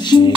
Already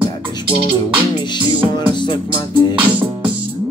got this rolling with me, she wanna suck my dick.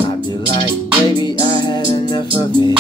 I be like, baby, I had enough of it.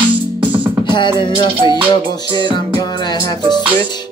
Had enough of your bullshit, I'm gonna have to switch.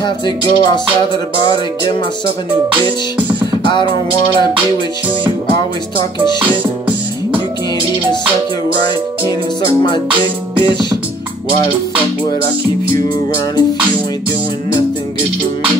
Have to go outside of the bar to get myself a new bitch. I don't wanna be with you, you always talking shit. You can't even suck it right, can't even suck my dick, bitch. Why the fuck would I keep you around if you ain't doing nothing good for me?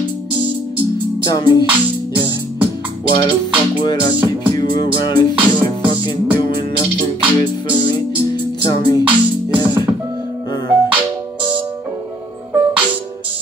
Tell me, yeah. Why the fuck would I keep you around if you ain't fucking doing nothing good for me? Tell me, yeah. Uh.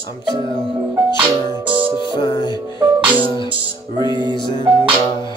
I'm still trying to find the reason why.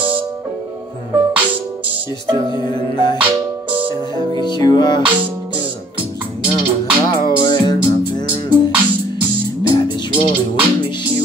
Hmm. You're still here tonight, and I have to you out. Cause I'm cruising down the highway and I'm feeling. That bitch rolling with me, she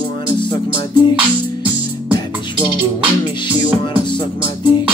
with me, she wanna suck my dick.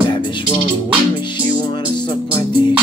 That bitch rolling with me, she wanna suck my dick.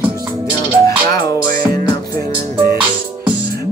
Cruising down the highway and I'm feeling lit.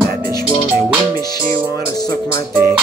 That bitch rolling with me, she wanna suck my dick.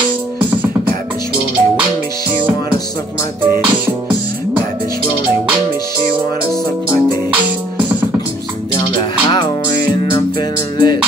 That bitch rolling with me, she wanna suck my dick. That bitch rolling with me, she wanna suck my dick. Cruising down the highway and I'm feeling lit.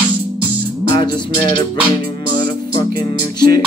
I just met a brand new motherfucking new chick.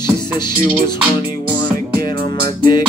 She said she was horny, dick.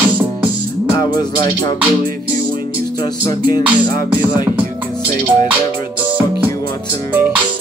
I was like, I believe you when you start sucking it. I'll be like, you can say whatever the fuck you want to me.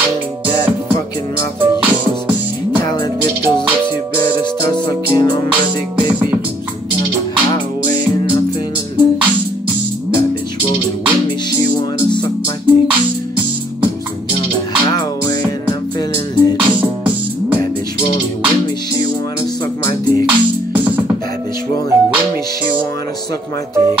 Rolling with me, she wanna suck my dick.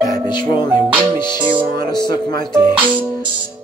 Bad bitch rolling with me, she wanna suck my dick.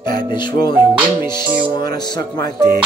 Bad bitch rolling with me, she wanna suck my dick.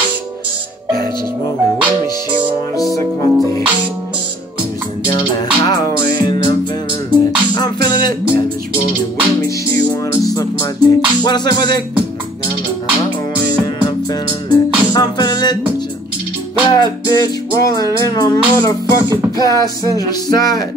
Bad bitch rolling with me, she wanna suck my dick. Cruising down the highway and I'm feeling it. I'm feeling it. Bad bitch rolling with me, she wanna suck my dick. Wanna suck my dick? Bad bitch rolling in my motherfucking passenger side.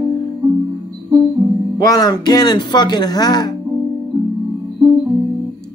While I'm getting fucking high.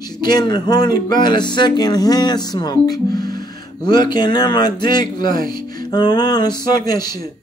She's getting horny by the second hand smoke. Looking at my dick like I wanna suck that shit.